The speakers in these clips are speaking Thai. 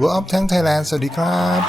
World of Tank Thailand สวัสดีครับ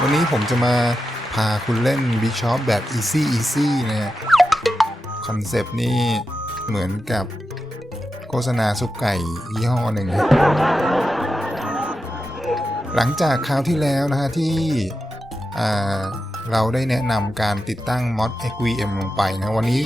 วันนี้ผมจะมาพาคุณเล่น b ิชอปแบบ Easy Easy นะฮะคอนเซปต์นี่เหมือนกับโฆษณาซุปไก่ยี่ห้อหนึ่ง หลังจากคราวที่แล้วนะฮะที่เราได้แนะนำการติดตั้งมอด XVM ลงไปนะ วันนี้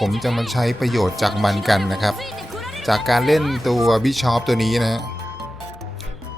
ผมจะมาใช้ประโยชน์จากมันกันนะครับ จากการเล่นตัวบิชอปตัวนี้นะฮะ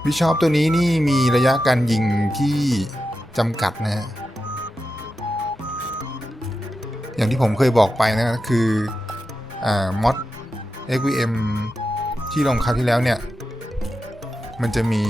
บิชอปตัวนี้นี่มีระยะการยิงที่จำกัดนะฮะอย่างที่ผมเคยบอกไปนะคืออ่ามอด XVM ที่ลงคราวที่แล้วเนี่ย มันจะมี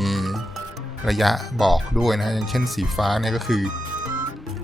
ระยะบอกด้วยนะฮะอย่างเช่นสีฟ้าเนี่ยก็คือ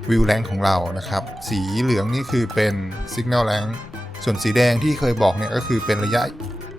วิวแรงของเรานะครับ สีเหลืองนี่คือเป็น Signal แรงส่วนสีแดงที่เคยบอกเนี่ยก็คือเป็นระยะ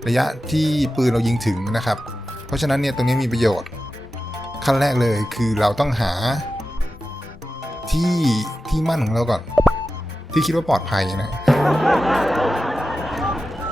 ระยะที่ปืนเรายิงถึงนะครับ เพราะฉะนั้นเนี่ยตรงนี้มีประโยชน์ ขั้นแรกเลยคือเราต้องหา ที่ที่มั่นของเราก่อน ที่คิดว่าปลอดภัยนะ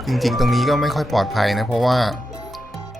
จริงๆ ตรงนี้ก็ไม่ค่อยปลอดภัยนะ เพราะว่า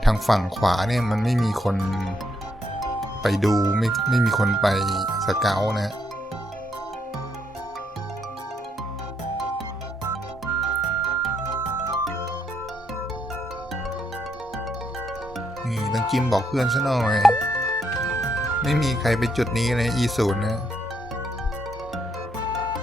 ทางฝั่งขวาเนี่ยมันไม่มีคนไปดูไม่ไม่มีคนไปสเกลนะ นี่ต้องกินบอกเพื่อนซะหน่อย ไม่มีใครไปจุดนี้เลย E ศูนย์นะ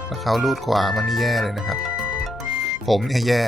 ถ้าเขาลูดขวามันนี่แย่เลยนะครับ ผมเนี่ยแย่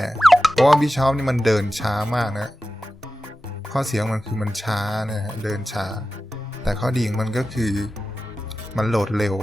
เพราะว่าบิชอปนี่มันเดินช้ามากนะ ข้อเสียของมันคือมันช้านะฮะ เดินช้า แต่ข้อดีของมันก็คือมันโหลดเร็ว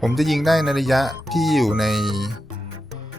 ผมจะยิงได้ในระยะที่อยู่ใน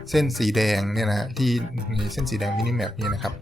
เส้นสีแดงเนี่ยนะฮะที่ในเส้นสีแดงมินิแมปนี่นะครับ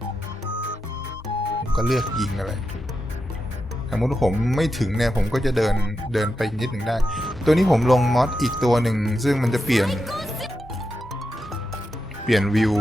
ผมก็เลือกยิงอะไรสมมติว่าผมไม่ถึงเนี่ยผมก็จะเดินเดินไปนิดหนึ่งได้ ตัวนี้ผมลงมอดอีกตัวหนึ่งซึ่งมันจะเปลี่ยน เปลี่ยนวิว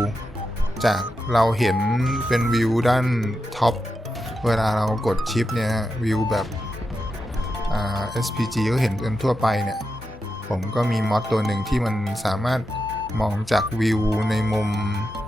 จากเราเห็นเป็นวิวด้านท็อปเวลาเรากดชิปเนี่ยวิวแบบอ่า SPG ก็เห็นกันทั่วไปเนี่ย ผมก็มีมอดตัวหนึ่งที่มันสามารถ มองจากวิวในมุม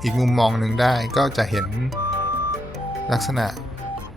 อีกมุมมองหนึ่งได้ก็จะเห็นลักษณะ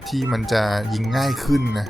ที่มันจะยิงง่ายขึ้นนะ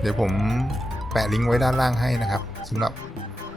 เดี๋ยวผมแปะลิงก์ไว้ด้านล่างให้นะครับสำหรับ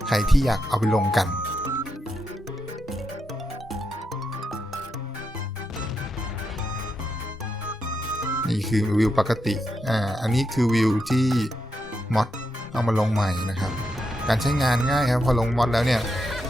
ใครที่อยากเอาไปลงกัน นี่คือวิวปกติ อ่า อันนี้คือวิวที่มอดเอามาลงใหม่นะครับ การใช้งานง่ายครับพอลงมอดแล้วเนี่ย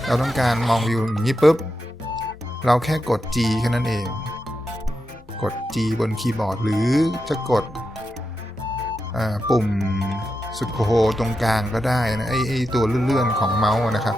เราต้องการมองวิวอย่างนี้ปุ๊บ เราแค่กด G แค่นั้นเอง กด G บนคีย์บอร์ด หรือจะกดปุ่มสุดโฮตรงกลางก็ได้นะไอไอตัวเลื่อนๆของเมาส์นะครับ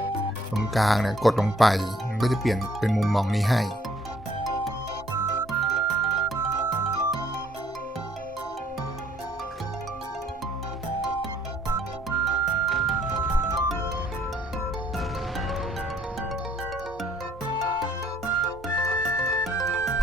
ตรงกลางเนี่ยกดลงไปมันก็จะเปลี่ยนเป็นมุมมองนี้ให้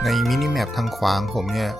ในมินิแมปทางขวาของผมเนี่ย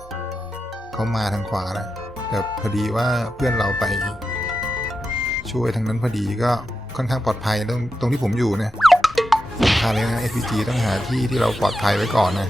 เขามาทางขวาแหละแต่พอดีว่าเพื่อนเราไป ช่วยทางนั้นพอดีก็ค่อนข้างปลอดภัยตรงตรงที่ผมอยู่เนี่ยสำคัญเลยนะ SPG ต้องหาที่ที่เราปลอดภัยไว้ก่อนนะ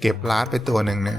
เก็บลาดไปตัวหนึ่งเนี่ย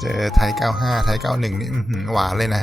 เจอไทย95ไทย91นี่หวานเลยนะ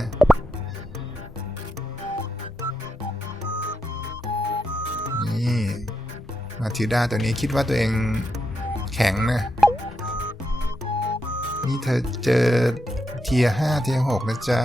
มาทิวด้าตัวนี้คิดว่าตัวเองแข็งนะ นี่เธอเจอเทียห้าเทียหกนะจ๊ะ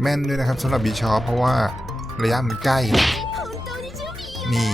แม่นด้วยนะครับสำหรับบีชอเพราะว่าระยะมันใกล้ นี่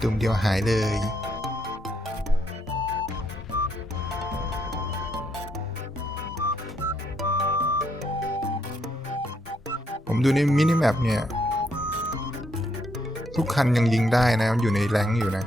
ตุ่มเดียวหายเลย ดูในมินิแมปเนี่ย ทุกคันยังยิงได้นะมันอยู่ในแรงอยู่นะ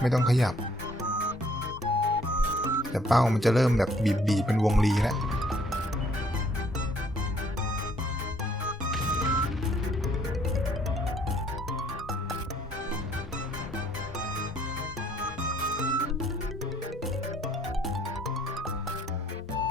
ไม่ต้องขยับ แต่เป้ามันจะเริ่มแบบบีบบีบเป็นวงรีแล้ว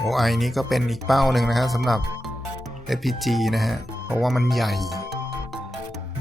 OI นี้ก็เป็นอีกเป้าหนึ่งนะครับสำหรับ FPG นะฮะ ราะว่ามันใหญ่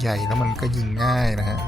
ใหญ่แล้วมันก็ยิงง่ายนะฮะ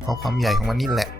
เพราะความใหญ่ของมันนี่แหละ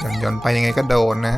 หย่อนหย่อนไปยังไงก็โดนนะ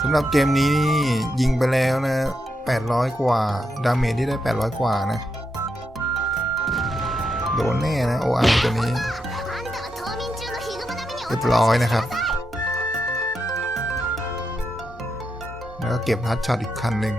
สำหรับเกมนี้นี่ยิงไปแล้วนะ 800 กว่า ดาเมจที่ได้ 800 กว่านะ โดนแน่นะ OI ตัวนี้เรียบร้อยนะครับ แล้วก็เก็บฮัตช็อตอีกคันหนึ่ง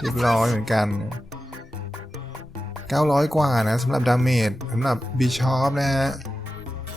เรียบร้อยเหมือนกัน 900 กว่านะสำหรับดาเมจสำหรับบิชอปนะฮะ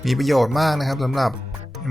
มีประโยชน์มากนะครับสำหรับ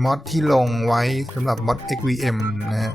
มอดที่ลงไว้สำหรับมอด XVM นะฮะ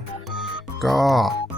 ก็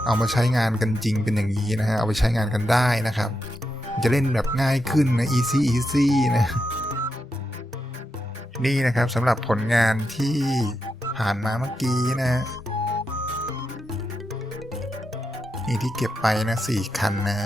เอามาใช้งานกันจริงเป็นอย่างนี้นะฮะ เอาไปใช้งานกันได้นะครับ จะเล่นแบบง่ายขึ้นนะ easy easy นะ นี่นะครับสำหรับผลงานที่ผ่านมาเมื่อกี้นะนี่ที่เก็บไปนะสี่คันนะ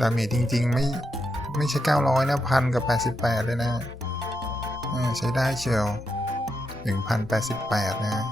ดาเมจจริง ๆ ไม่ไม่ใช่ 900 นะพันกับ 88 เลยนะใช้ได้เชียว1,088 นะ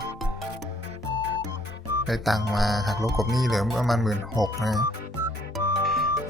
ได้ตังมาหักลบกบหนี้เหลือประมาณ 16,000นะ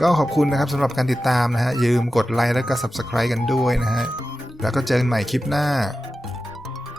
ก็ขอบคุณนะครับสำหรับการติดตามนะฮะยืมกดไลค์แล้วก็ Subscribe กันด้วยนะฮะแล้วก็เจอกันใหม่คลิปหน้า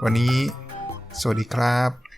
วันนี้ สวัสดีครับ